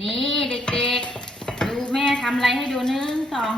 นี่เด็กๆำอะไรให้ดูหนึ่งสอง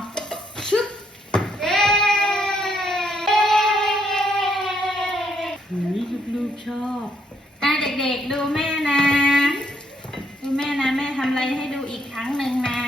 ชึบเย้หืยลูกๆชอบอะเด็กๆดูแม่นะ ดูแม่นะ แม่ทำอะไรให้ดูอีกครั้งหนึ่งนะ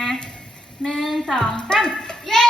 หนึ่งสองสามเย้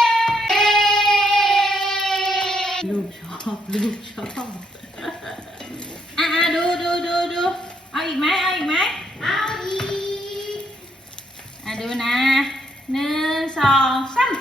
ลูกชอบลูกชอบอะอะดูดูดูดูเอาอีกไหมเอาอีกไหมเอาอีกอะดูนะ หนึ่งสองสาม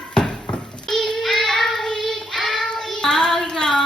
อีกเอาอีกเอาอีกเอาอีกเหรอ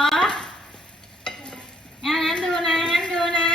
อะงั้นดูนะงั้นดูนะ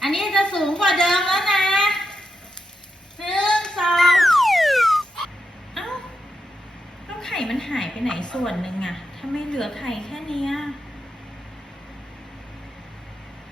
อันนี้จะสูงกว่าเดิมแล้วนะหนึ่งสองเอ้าแล้วไข่มันหายไปไหนส่วนหนึ่งอะทำไมเหลือไข่แค่เนี้ย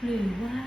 หรือว่า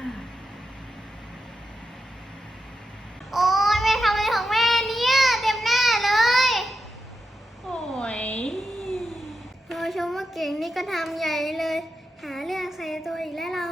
โอ้ยแม่ทำอะไรของแม่เนี่ยเต็มหน้าเลย โอ้ย พอ ชมว่าเก่งนี่ก็ทำใหญ่เลย หาเรื่องใส่ตัวอีกแล้วเรา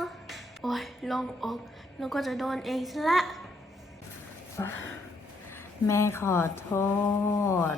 โอ้ยลงอกแล้วก็จะโดนเองซะละ แม่ขอโทษ